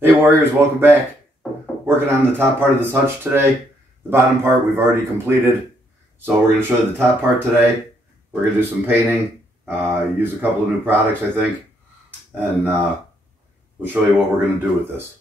Hey Warriors, welcome back. Working on the top part of this hutch today. The bottom part we've already completed. So we're going to show you the top part today. We're going to do some painting, uh, use a couple of new products I think, and uh, we'll show you what we're going to do with this.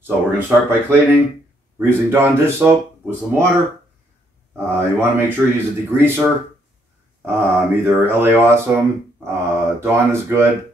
So we're going to start by cleaning. We're using Dawn dish soap with some water. Uh, you want to make sure you use a degreaser. Um, either LA Awesome, uh, Dawn is good,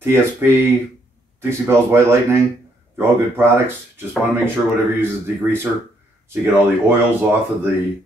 TSP, Dixie Belle's White Lightning. They're all good products. Just want to make sure whatever uses degreaser so you get all the oils off of the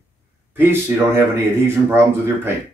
piece so you don't have any adhesion problems with your paint.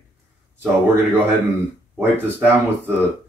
So we're going to go ahead and wipe this down with the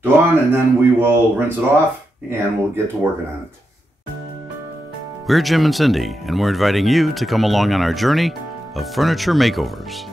Dawn and then we will rinse it off and we'll get to working on it. We're Jim and Cindy, and we're inviting you to come along on our journey of furniture makeovers.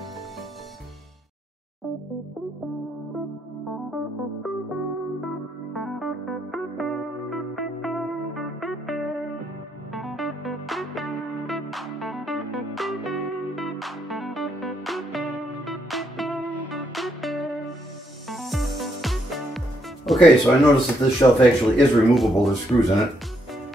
Okay, so I noticed that this shelf actually is removable. There's screws in it.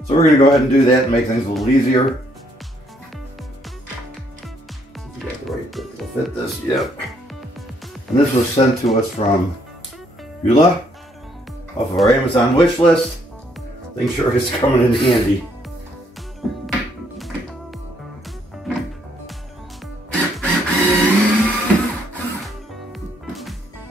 So we're going to go ahead and do that and make things a little easier. You got the right bit that'll fit this. Yep. And this was sent to us from Beulah off of our Amazon wish list. I think sure it's coming in handy.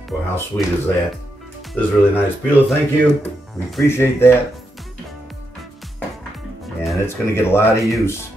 Boy, how sweet is that? This is really nice. Beulah, thank you. We appreciate that. And it's going to get a lot of use.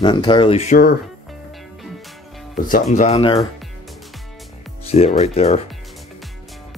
Not entirely sure, but something's on there. See that right there?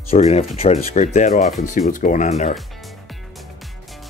So we're gonna have to try to scrape that off and see what's going on there.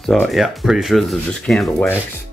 So yeah, pretty sure this is just candle wax.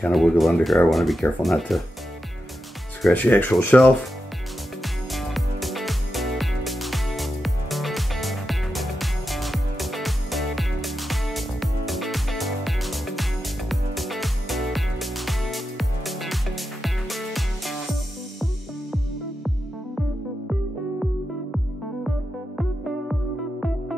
Kind of wiggle under here. I want to be careful not to scratch the actual shelf.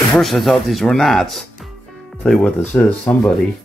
At first I thought these were knots. Tell you what this is. Somebody,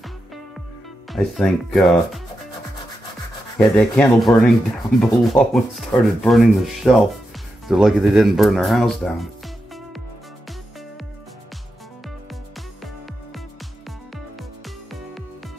I think, uh, had that candle burning down below and started burning the shelf. They're lucky they didn't burn their house down.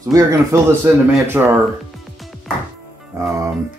So we are going to fill this in to match our um,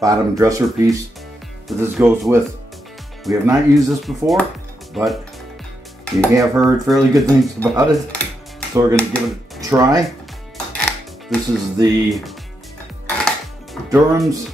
bottom dresser piece that this goes with. We have not used this before, but we have heard fairly good things about it. So we're going to give it a try. This is the Durham's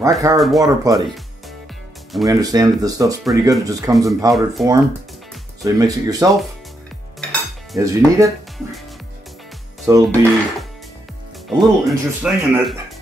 Rock Hard Water Putty. And we understand that this stuff's pretty good. It just comes in powdered form. So you mix it yourself as you need it. So it'll be a little interesting in that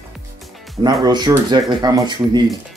I'm not real sure exactly how much we need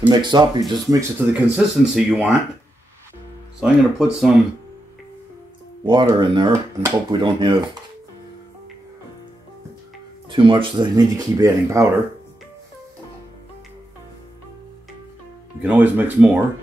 to mix up. You just mix it to the consistency you want. So I'm going to put some water in there and hope we don't have too much that I need to keep adding powder. You can always mix more.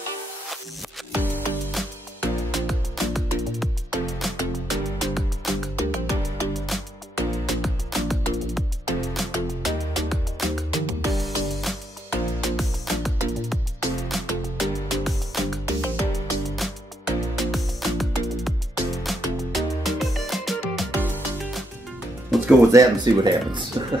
Go with that and see what happens. the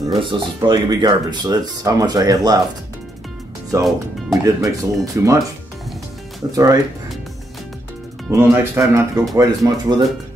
rest of this is probably gonna be garbage, so that's how much I had left. So we did mix a little too much. That's all right. We'll know next time not to go quite as much with it.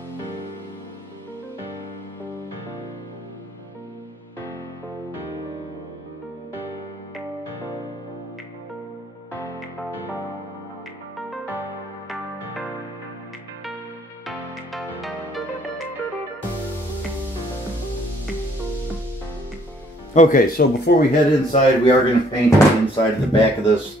Okay, so before we head inside, we are going to paint the inside and the back of this.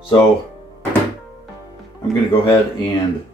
So I'm going to go ahead and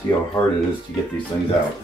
see how hard it is to get these things out.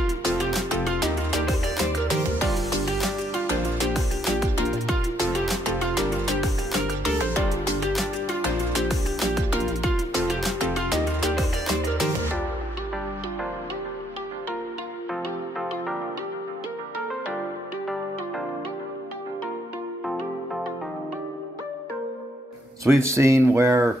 So we've seen where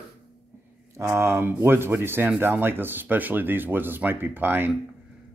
um, woods, when you sand them down like this, especially these woods, this might be pine.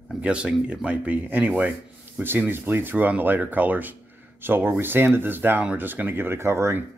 I'm guessing it might be. Anyway, we've seen these bleed through on the lighter colors. So where we sanded this down, we're just going to give it a covering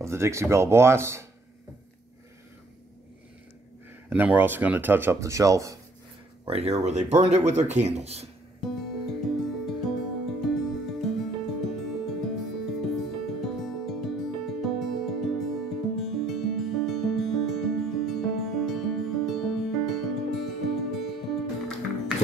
of the Dixie Belle Boss. And then we're also going to touch up the shelf right here where they burned it with their candles.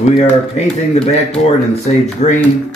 We are painting the backboard in sage green.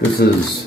This is,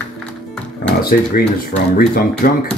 uh, sage green is from Rethunk Junk.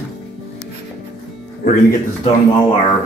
We're gonna get this done while our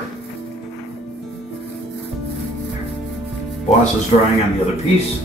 boss is drying on the other piece.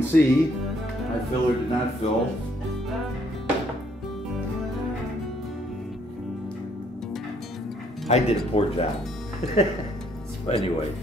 Can see, my filler did not fill. I did a poor job. so anyway,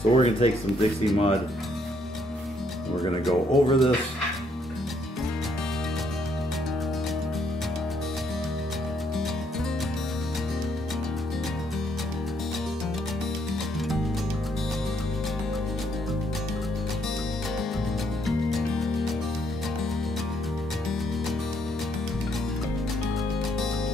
so we're gonna take some Dixie mud. We're gonna go over this.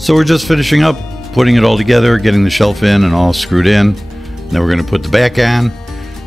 So we're just finishing up, putting it all together, getting the shelf in and all screwed in. Then we're going to put the back on.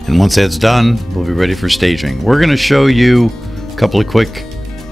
And once that's done, we'll be ready for staging. We're going to show you a couple of quick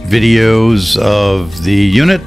videos of the unit.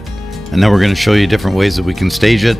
And then we're going to show you different ways that we can stage it,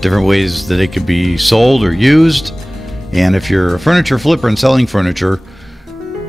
different ways that it could be sold or used. And if you're a furniture flipper and selling furniture,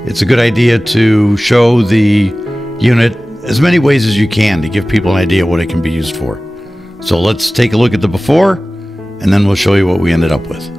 it's a good idea to show the unit as many ways as you can to give people an idea what it can be used for. So let's take a look at the before, and then we'll show you what we ended up with.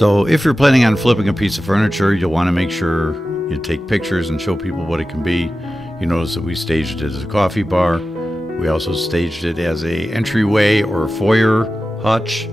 So if you're planning on flipping a piece of furniture, you'll want to make sure you take pictures and show people what it can be. You notice that we staged it as a coffee bar. We also staged it as a entryway or a foyer hutch.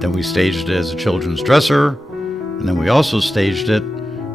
Then we staged it as a children's dresser. And then we also staged it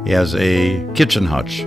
as a kitchen hutch.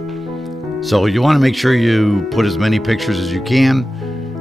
So you want to make sure you put as many pictures as you can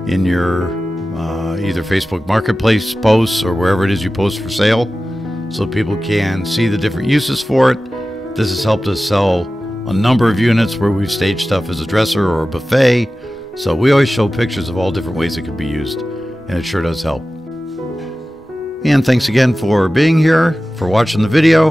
in your uh, either Facebook Marketplace posts or wherever it is you post for sale so people can see the different uses for it. This has helped us sell a number of units where we've staged stuff as a dresser or a buffet. So we always show pictures of all different ways it can be used, and it sure does help. And thanks again for being here, for watching the video.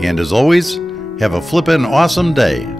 And as always, have a flippin' awesome day.